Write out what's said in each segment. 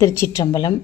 திருச்சிற்றம்பலம்.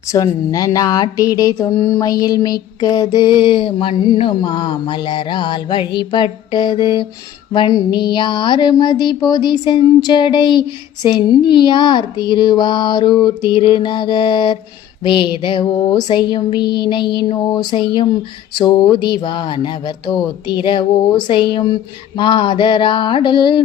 சொன்ன நாட்டிடை தொன்மையில் மிக்கது மண்ணு மாமலரால் வழிபட்டது. வன்னியாறு மதி பொதி செஞ்சடை சென்னியார் திருவாரூர் திருநகர். வேத ஓசையும் வீணையின் ஓசையும் சோதிவானவர் தோத்திர ஓசையும் மாதராடல்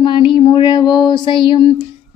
மணிமுழ ஓசையும்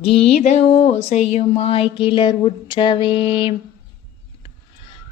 கீத ஓசையுமாய் கிளர் உற்றவே.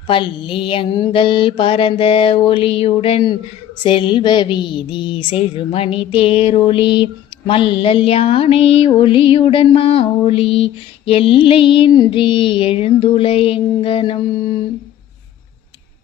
பள்ளியங்கள் பரந்த ஒளியுடன் செல்வ வீதி செழுமணி தேரொலி மல்லல் யானை ஒளியுடன் மா ஒளி எல்லையின்றி எழுந்துல எங்கனும்.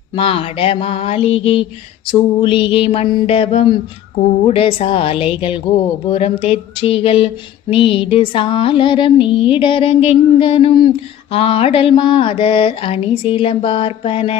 மாட மாளிகை சூலிகை மண்டபம் கூட சாலைகள் கோபுரம் தெற்றிகள் நீடு சாளரம் நீடரங்கெங்கனும் ஆடல் மாதர் அணி சிலம்பார்ப்பன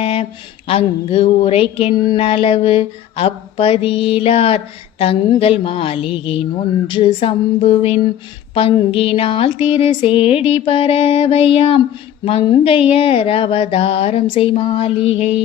அங்கு உரைக்கென்னளவு அப்பதியிலார் தங்கள் மாளிகையின் ஒன்று சம்புவின் பங்கினால் திரு சேடி பறவையாம் மங்கையர் அவதாரம் செய் மாளிகை.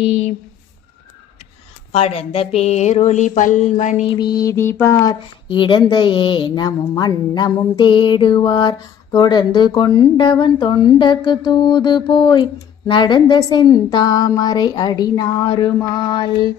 படந்த பேரொலி பல்மணி வீதி பார் இடந்த ஏனமும் அன்னமும் தேடுவார். தொடர்ந்து கொண்டவன் தொண்டர்க்கு தூது போய் நடந்த செந்தாமரை அடினாருமால்.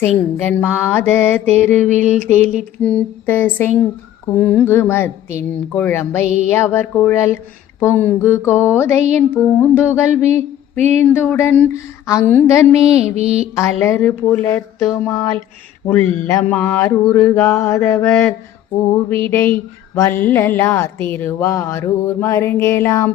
செங்கன் மாத தெருவில் தெளித்த செங் குங்குமத்தின் குழம்பை அவர் குழல். பொங்கு கோதையின் பூந்துகள் வி வீழ்ந்துடன் அங்கன்மேவி அலறு புலர்த்துமால் உள்ளமாறுருகாதவர் ஊர்விடை வல்லலார் திருவாரூர் மருங்கெலாம்.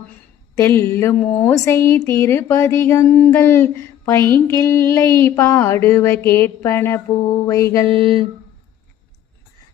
தெல்லும் ஓசை திருப்பதிகங்கள் பைங்கில்லை பாடுவ கேட்பன பூவைகள்.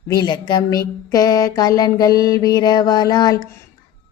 விளக்கமிக்க கலன்கள் விரவலால்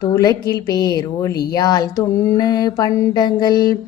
துலக்கில் பேர் ஒளியால் துண்ணு பண்டங்கள்.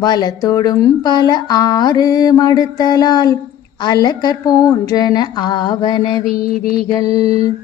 வலத்தொடும் பல ஆறு மடுத்தலால் அலக்கற் போன்றன ஆவன வீதிகள்.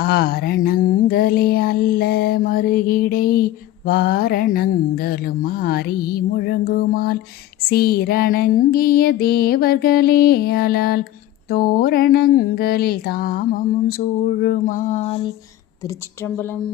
ஆரணங்களே அல்ல மறுகிடை வாரணங்களும் மாறி முழங்குமால். சீரணங்கிய தேவர்களே அலால் தோரணங்களில் தாமமும் சூழுமால் திருச்சிற்றம்பலம்